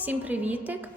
Всім привітик!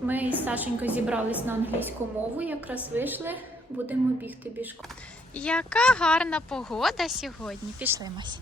Ми з Сашенькою зібрались на англійську мову, якраз вийшли, будемо бігти бішком. Яка гарна погода сьогодні. Пішли Мась.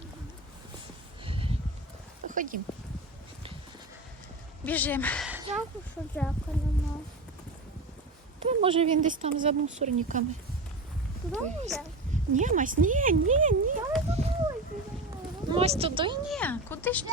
Ходім. Біжимо. Дякую, що дякую нема. Та може він десь там за мусорниками. Ні, Мась, ні, ні, ні. Мась, туди ні. Куди ж ти?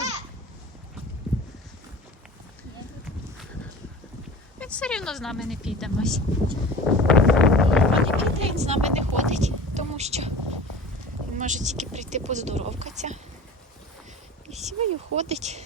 Все рівно з нами не піде, Мась. А не піде, він з нами не ходить, тому що він може тільки прийти поздоровкатися. І сьогодні ходить.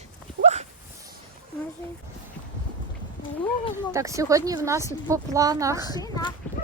Лугом Так, сьогодні в нас по планах.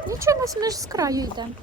Нічого, нас ми ж з краю йдемо.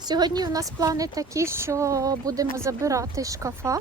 Сьогодні в нас плани такі, що будемо забирати шкафа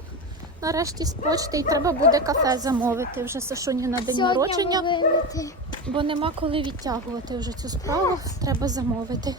нарешті з почти, і треба буде кафе замовити вже Сашуні на день народження, вилити. бо нема коли відтягувати вже цю справу. Треба замовити.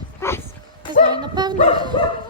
Не знаю, напевно,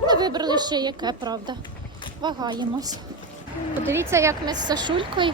не вибрали ще яке, правда. Вагаємось. Подивіться, як ми з Сашулькою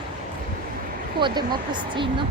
ходимо постійно.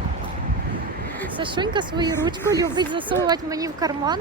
Сашунька свою ручку любить засовувати мені в карман.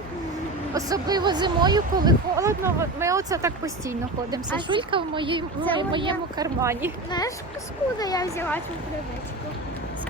Особливо зимою, коли холодно, ми оце так постійно ходимо. А Сашулька в моїм, це в моя- моєму кармані. Знаєш, скуда я взяла цю привичку?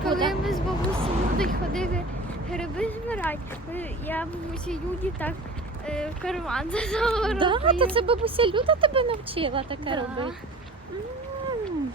Коли ми з бабусею Людою ходили гриби збирати, я бабусі Люді так е, в карман засовувала. Да, то це бабуся Люда тебе навчила таке Да. робити. М.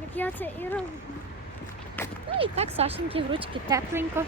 Так я це і роблю. Ну і так Сашеньки в ручки тепленько.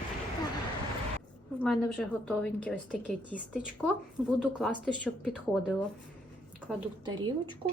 В мене вже готовеньке ось таке тістечко. Буду класти, щоб підходило. Кладу в тарілочку.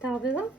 Поставила.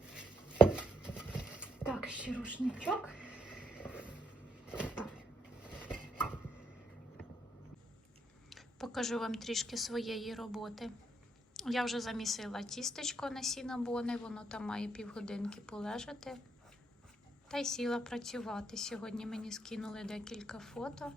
Так, ще рушничок. Покажу вам трішки своєї роботи. Я вже замісила тістечко на сінабони, воно там має півгодинки полежати. Та й сіла працювати. Сьогодні мені скинули декілька фото.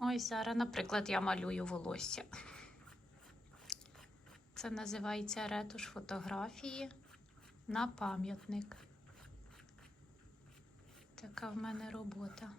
Ось зараз, наприклад, я малюю волосся. Це називається ретуш фотографії на пам'ятник. Така в мене робота.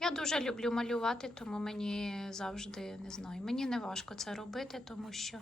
Я дуже люблю малювати, тому мені завжди не знаю. Мені не важко це робити, тому що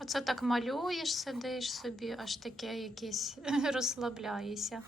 оце так малюєш, сидиш собі, аж таке якесь розслабляєшся.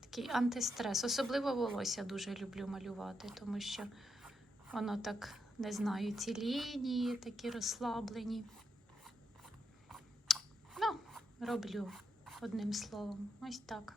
Такий антистрес. Особливо волосся дуже люблю малювати, тому що воно так, не знаю, ці лінії такі розслаблені. Ну, роблю одним словом. Ось так.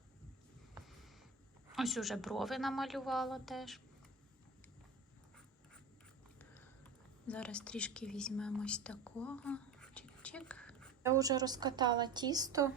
Ось уже брови намалювала теж. Зараз трішки візьмемо ось такого. Чик-чик. Я вже розкатала тісто.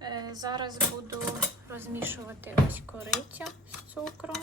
Е, Зараз буду розмішувати ось корицю з цукром.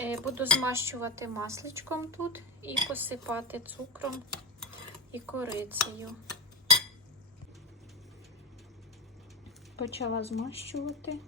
Е, Буду змащувати масличком тут і посипати цукром і корицею. Почала змащувати.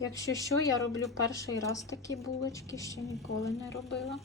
Якщо що, я роблю перший раз такі булочки, ще ніколи не робила.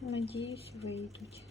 Надіюсь, вийдуть.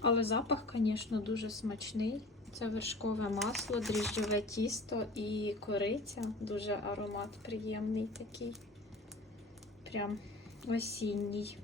Але запах, звісно, дуже смачний. Це вершкове масло, дріжджове тісто і кориця. Дуже аромат приємний такий. Прям осінній.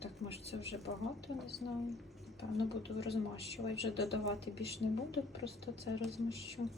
Так, може це вже багато, не знаю. напевно, буду розмащувати. Вже додавати більш не буду, просто це розмащу.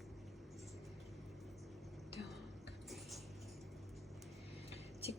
Так.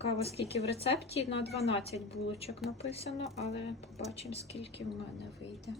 Цікаво, скільки в рецепті на 12 булочок написано, але побачимо, скільки в мене вийде.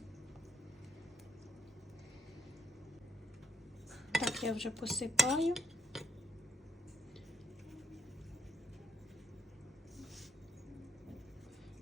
Так, я вже посипаю.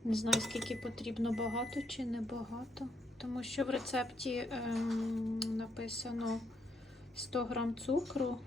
Не знаю, скільки потрібно багато чи не багато. Тому що в рецепті ем, написано 100 грам цукру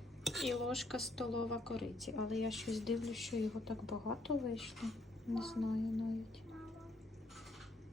і ложка столова кориці. Але я щось дивлюсь, що його так багато вийшло. Не знаю навіть.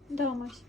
Да, Мась.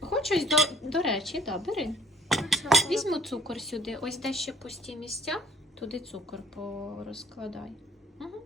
Хочеш, до, до речі, да, бери. Візьму цукор сюди. Ось де ще пусті місця, туди цукор порозкладай. Угу.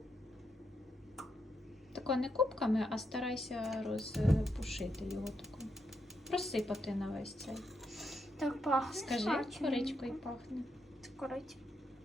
Тако не кубками, а старайся розпушити його тако. Розсипати на весь цей. Так пахне. Скажи, коричкою пахне. Корить.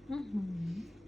Угу.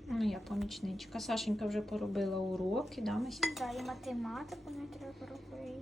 Ну, я помічничка. Сашенька вже поробила уроки, да, Мась? Да, і математику не треба робити.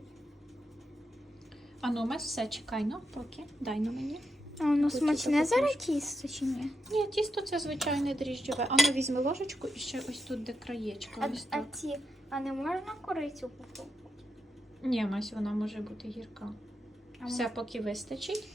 А ну, Мась, все, чекай, ну, поки. Дай ну мені. А воно Тут смачне зараз тісто чи ні? Ні, тісто це звичайне дріжджове. А ну, візьми ложечку і ще ось тут, де краєчка. А, Ось а так. ці, а не можна корицю попробувати? Ні, Мась, вона може бути гірка. А Все, поки вистачить.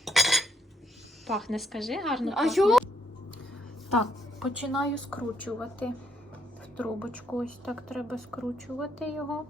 Пахне, скажи, гарно. А пахне. йо? Так, починаю скручувати в трубочку. Ось так треба скручувати його.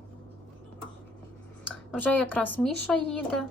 Вже якраз Міша їде.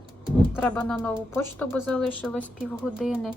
Треба на нову почту, бо залишилось півгодини.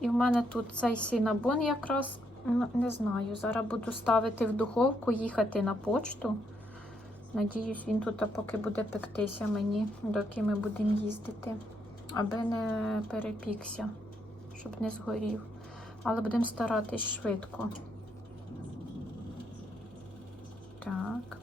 І в мене тут цей синабон якраз не знаю. Зараз буду ставити в духовку, їхати на почту. Надіюсь, він тут поки буде пектися мені, доки ми будемо їздити, аби не перепікся, щоб не згорів. Але будемо старатись швидко. Так.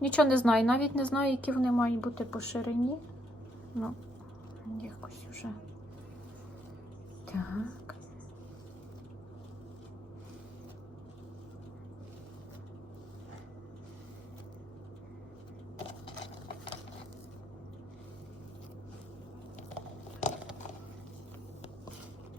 Нічого не знаю, навіть не знаю, які вони мають бути по ширині. Ну, якось уже. Так.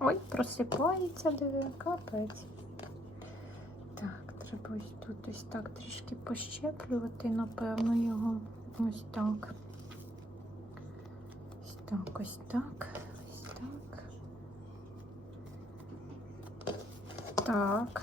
Ой, просипається, диви, капець. Так, треба ось тут ось так трішки пощеплювати, напевно, його. Ось так. Ось так, ось так, ось так. Так.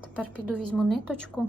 Тепер піду візьму ниточку.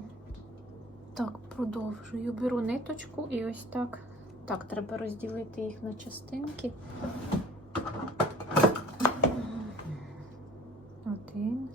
Так, продовжую. Беру ниточку і ось так. Так, треба розділити їх на частинки. Один,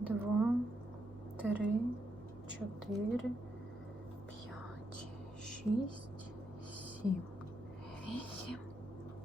два, три, чотири, п'ять, шість, сім, вісім,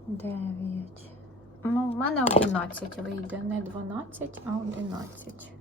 дев'ять. Ну, в мене 11 вийде, не 12, а 11.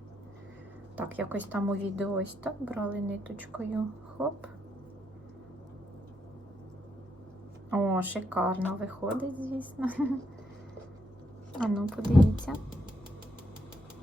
Так, якось там у відео ось так брали ниточкою. Хоп. О, шикарно виходить, звісно. А ну, подивіться.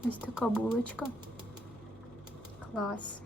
Ось така булочка. Клас.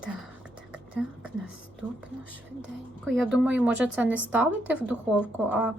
Так, так, так, наступно швиденько. Я думаю, може це не ставити в духовку, а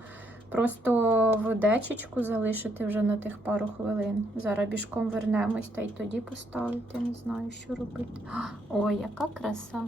просто в дечечку залишити вже на тих пару хвилин. Зараз бішком вернемось та й тоді поставити. Не знаю, що робити. Ой, яка краса!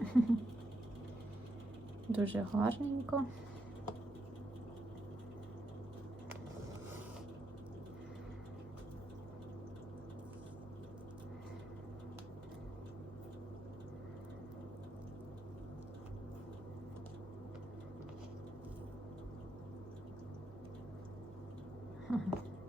Дуже гарненько.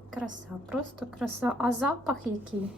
Краса, просто краса. А запах який?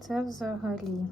Це взагалі.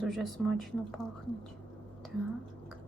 Дуже смачно пахнуть. Так.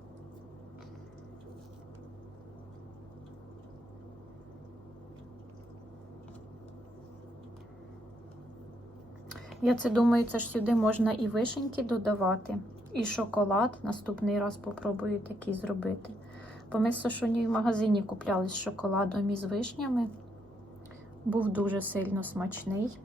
Я це думаю, це ж сюди можна і вишеньки додавати, і шоколад. Наступний раз попробую такий зробити. Бо ми з Сашунею в магазині купляли з шоколадом і з вишнями. Був дуже сильно смачний.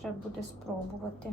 Треба буде спробувати.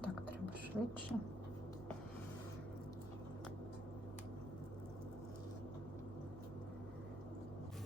Так, треба швидше.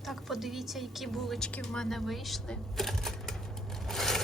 Так, подивіться, які булочки в мене вийшли.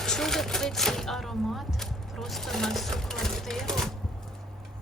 Чули ви цей аромат просто на всю квартиру.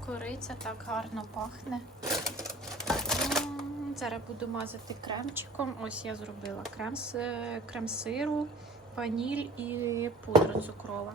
Кориця так гарно пахне. Зараз буду мазати кремчиком. Ось я зробила крем, крем сиру, ваніль і пудра цукрова.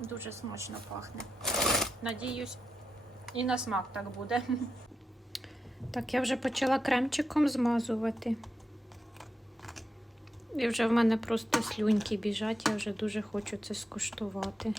Дуже смачно пахне. Надіюсь, і на смак так буде. Так, я вже почала кремчиком змазувати. І вже в мене просто слюньки біжать, я вже дуже хочу це скуштувати.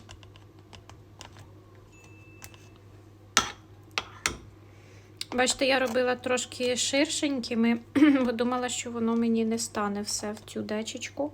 Бачите, я робила трошки ширшенькими, бо думала, що воно мені не стане все в цю дечечку,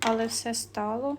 але все стало.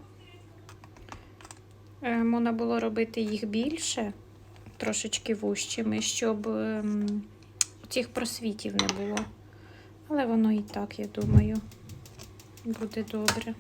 Е, Можна було робити їх більше, трошечки вущими, щоб ем, цих просвітів не було. Але воно і так, я думаю, буде добре.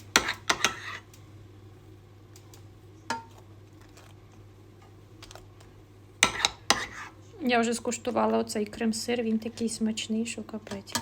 Я вже скуштувала оцей крем-сир, він такий смачний, що капець.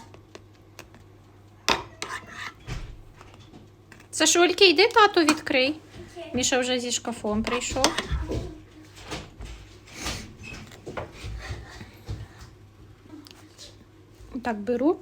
Сашульки, йди тату відкрий. Міша вже зі шкафом прийшов. Так, беру.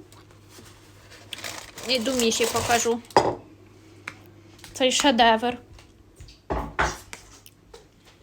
Іду Міші покажу. Цей шедевр.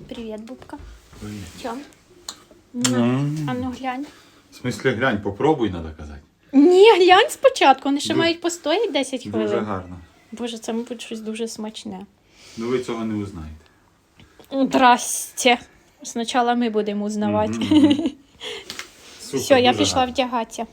Привіт, Бубка. Чом? Ну, А ну глянь. в смислі, глянь, попробуй, треба казати. Ні, глянь спочатку, вони ще Ду- мають постояти 10 хвилин. Дуже гарно. Боже, це, мабуть, щось дуже смачне. Ну ви цього не узнаєте. Здрасте. Спочатку ми будемо узнавати. Супер, Все, я дуже пішла гарно. вдягатися.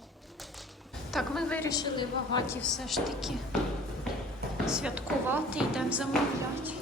Так, ми вирішили багаті все ж таки святкувати, йдемо замовляти.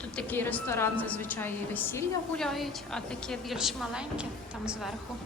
Тут такий ресторан зазвичай і весілля гуляють, а таке більш маленьке там зверху.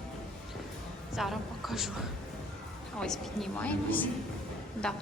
Зараз покажу. Ось піднімаємось. Да.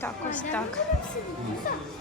Так, ось так.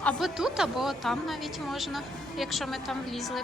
Або тут, або там навіть можна, якщо ми там влізли.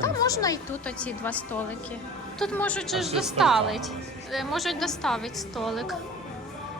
Та можна і тут оці два столики. Тут можуть же ж доставити. Е, Можуть доставити столик.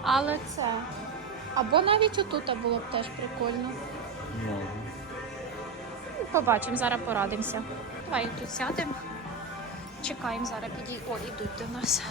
Але це. Або навіть отут було б теж прикольно. Ну, Побачимо, зараз порадимося. Давай тут сядемо. Чекаємо, зараз підій. О, ідуть до нас.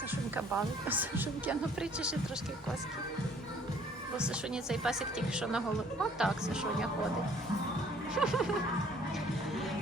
Сашунька бавить, а Сашуньки, ну причеши трошки коски. Бо Сашуні цей песик тільки що на голову. Отак Сашуня ходить.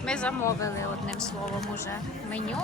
Ми замовили одним словом уже меню.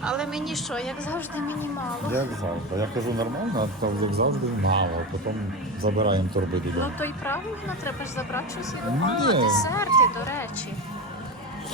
Але мені що, як завжди, мені мало. Як завжди. Я кажу нормально, а там як завжди мало. Потім забираємо торби Ну то й правильно, треба ж забрати щось. і- А, ні. десерти, до речі.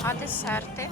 А десерти?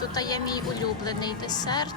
Тут є мій улюблений десерт.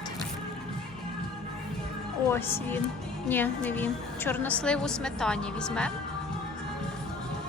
Ось він. Ні, не він. Чорнослив у сметані візьмемо.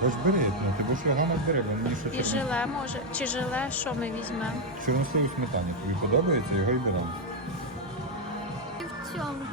Ось бери, ну ти будеш його бери, бо мені ще І желе може. Чи желе, що ми візьмемо? чорносливу сметані. Тобі подобається, його і беремо. І в цьому.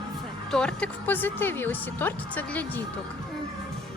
Тортик в позитиві. Усі торт це для діток.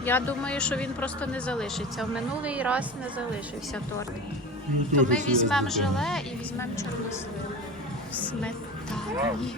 Я думаю, що він просто не залишиться. В минулий раз не залишився торт. То ми візьмемо желе і візьмемо чорнослив. В сметані.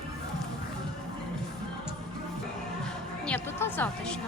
Ні, тут затишно.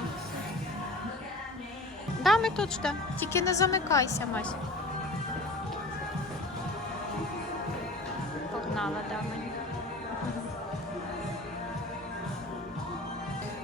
Да, ми тут ждемо. Тільки не замикайся, Мась. Погнала, да, мені.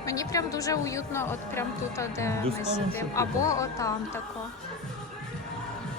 Мені прям дуже уютно, от прям тут, де ми сидимо. Або отам тако.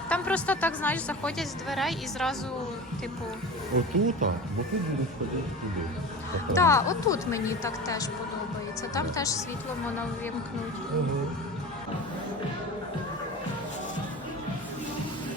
Там просто так, знаєш, заходять з дверей і зразу, типу. Отут, бо тут будуть ходити туди. Так, да, отут мені так теж подобається. Там теж світло можна ввімкнути.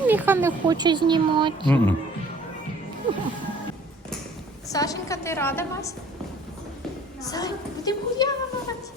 Міха не хоче знімати. Сашенька, ти рада нас? Зай, будемо гуляти.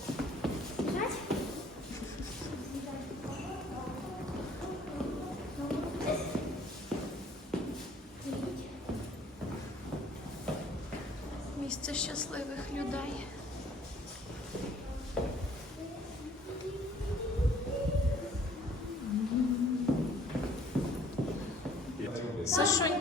Місце щасливих людей.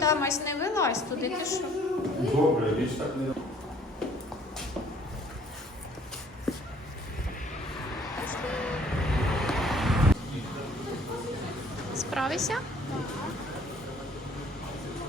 Там ось не вилазь туди, ти що? Добре, більш так не Справишся?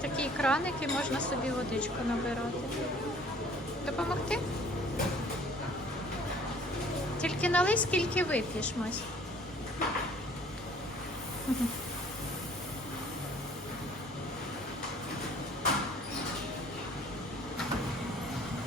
Такі краники, можна собі водичку набирати. Допомогти? Тільки налий, скільки вип'єш, Мась.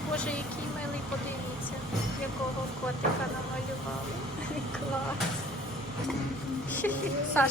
Боже, який милий, подивіться, якого котика намалювали. Клас.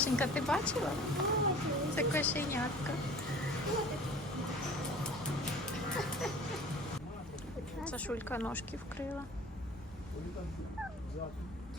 Сашенька, ти бачила? Це кошенятка. Сашулька ножки вкрила.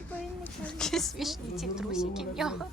Такі смішні ці трусики в нього.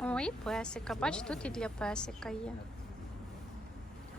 Ой, песика. Бач, тут і для песика є.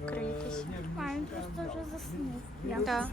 Вкритись. А, він просто вже заснув. Да.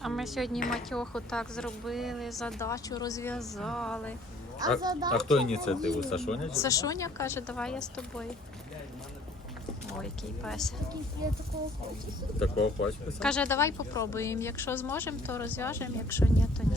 А ми сьогодні матьоху так зробили, задачу розв'язали. А, задача а хто ініціативу? Сашоня? чи- Сашуня каже, давай я з тобою. Ой, який пес. Я такого хочу. Такого? Каже, давай попробуємо. Якщо зможемо, то розв'яжемо, якщо ні, то ні.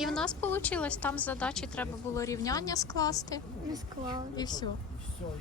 І в нас вийшло, там задачі треба було рівняння скласти Не склав. і все.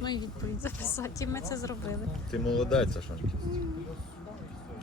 Ну і відповідь записати. І ми це зробили. Ти молодець, Сашоньки.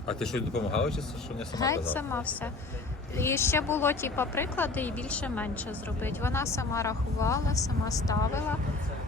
А ти щось допомагала чи Сашоня сама Геть казала? сама все. І ще було типа приклади і більше-менше зробити. Вона сама рахувала, сама ставила.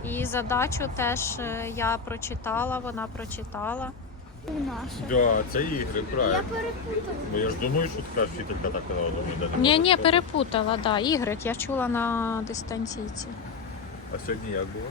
І задачу теж е, я прочитала, вона прочитала. Наша. Да, це ігри, Я правильно. перепутала. Бо я ж думаю, що така вчителька так казала, думаю, де не Ні, ні, перепутала, да. Ігрик я чула на дистанційці. А сьогодні як було?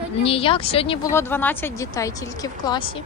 Сьогодні Ніяк, сьогодні було 12 дітей тільки в класі.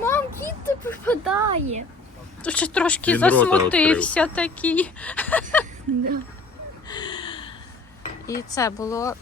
мам, кіт ти припадає. То ще трошки Він рота засмутився такий. І це було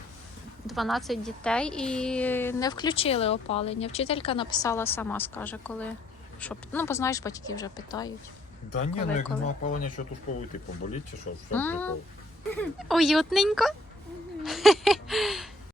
12 дітей і не включили опалення. Вчителька написала сама, скаже, коли. Щоб, ну, бо знаєш, батьки вже питають. Да ні, Коли, ну як коли? нема опалення, що тушковий типу боліть чи що? Що М. прикол? Уютненько.